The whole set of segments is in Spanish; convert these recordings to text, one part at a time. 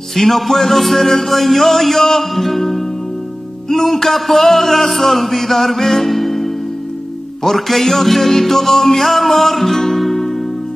Si no puedo ser el dueño yo, nunca podrás olvidarme, porque yo te di todo mi amor,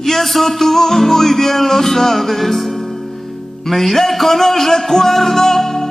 y eso tú muy bien lo sabes. Me iré con el recuerdo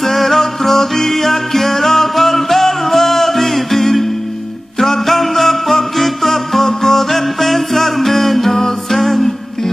Será otro día, quiero volverlo a vivir, tratando poquito a poco de pensar menos en ti.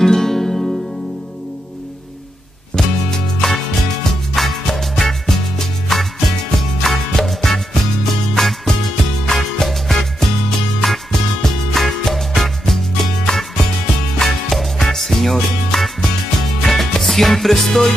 Señor, siempre estoy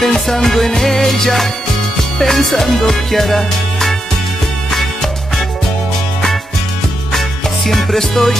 pensando en ella, pensando qué hará. Siempre estoy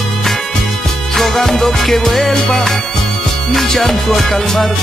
rogando que vuelva mi llanto a calmar.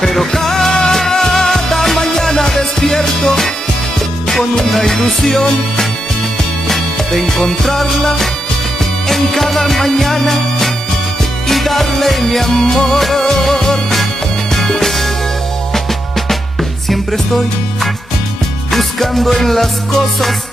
Pero cada mañana despierto con una ilusión de encontrarla en cada mañana y darle mi amor. Siempre estoy buscando en las cosas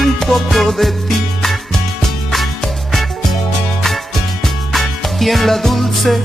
un poco de ti. Y en la dulce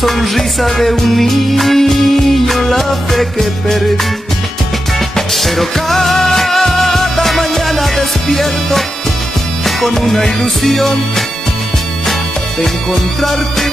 sonrisa de un niño la fe que perdí. Pero cada mañana despierto con una ilusión de encontrarte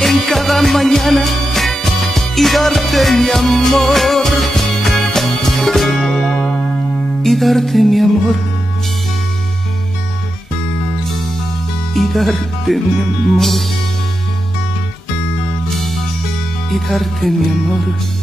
en cada mañana y darte mi amor. Darte mi amor. Y darte mi amor. Y darte mi amor.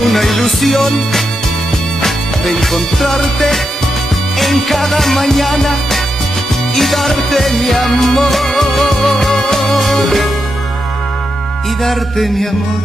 Una ilusión de encontrarte en cada mañana y darte mi amor. Y darte mi amor.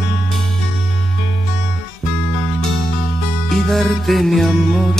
Y darte mi amor.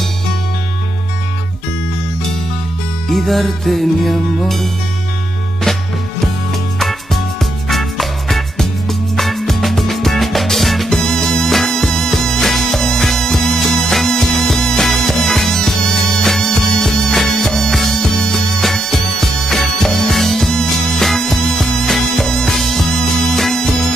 Y darte mi amor.